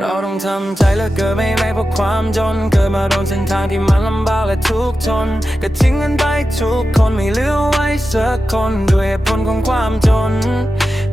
เราต้องทำใจแล้วเกิดไม่ได้เพราะความจน เกิดมาโดนเส้นทางที่มันลำบากและทุกทนก็ทิ้งกันไปทุกคนไม่เหลือไว้สักคนด้วยผลของความจน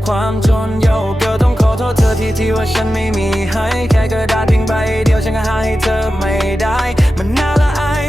ความจนโยเกิดต้องขอโทษเธอที่ที่ว่าฉันไม่มีให้ แค่กระดาษทิ้งใบเดียวฉันก็หาให้เธอไม่ได้ มันน่าละอาย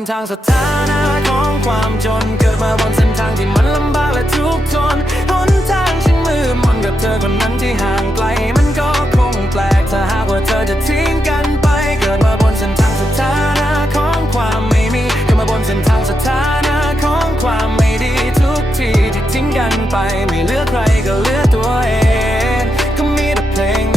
นเส้นทางสถานะของความจน เกิดมาบนเส้นทางที่มันลำบากและทุกข์ทนหนทางฉันมืดมนกับเธอคนนั้นที่ห่างไกล มันก็คงแปลกถ้าหากว่าเธอจะทิ้งกันไป เกิดมาบนเส้นทางสถานะของความไม่มีเกิดมาบนเส้นทางสถานะของความไม่ดีทุกทีที่ทิ้งกันไป ไม่เลือกใครก็เลือกตัวเอง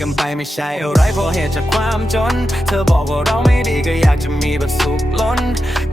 กันไปไม่ใช่อะไรเพราะเหตุจากความจน เธอบอกว่าเราไม่ดีก็อยากจะมีแบบสุขล้น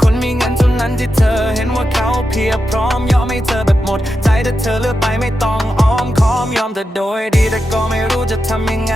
คนมีเงินเท่านั้นที่เธอเห็นว่าเขาเพียบพร้อมยอมให้เธอแบบหมด ใจแต่เธอเลือกไปไม่ต้องอ้อมค้อมยอมแต่โดยดีแต่ก็ไม่รู้จะทำยังไง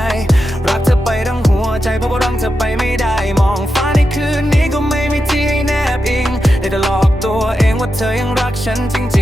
รักเธอไปทั้งหัวใจเพราะว่ารังเธอไปไม่ได้ มองฟ้าในคืนนี้ก็ไม่มีที่ให้แนบอิงได้แต่หลอกตัวเองว่าเธอยังรักฉันจริง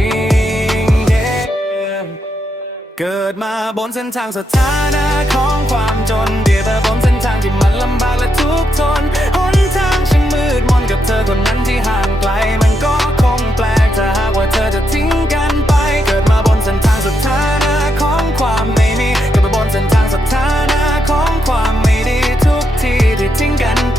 เกิดมาบนเส้นทางสถานะของความจนเดียวแต่บนเส้นทางที่มันลำบากและทุกข์ทนหนทางช่างมืดมนกับเธอคน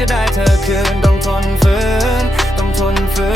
จะได้เธอคืนต้องทนฝืนต้องทนฝื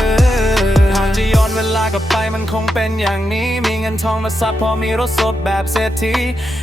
นหากจะย้อนเวลากลับไปมันคงเป็นอย่างนี้ มีเงินทองมาซับพอมีรถสดแบบเศรษฐี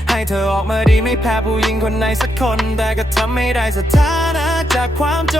ให้เธอออกมาดีไม่แพ้ผู้หญิงคนไหนสักคน แต่ก็ทำไม่ได้สถานะจากความจ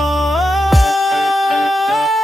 น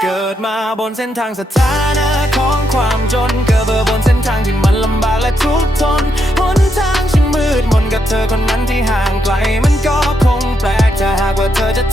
เกิดมาบนเส้นทางสถานะของความจน เกิดมาบนเส้นทางที่มันลำบากและทุกข์ทนหนทางช่างมืดมนกับเธอคน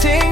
นั้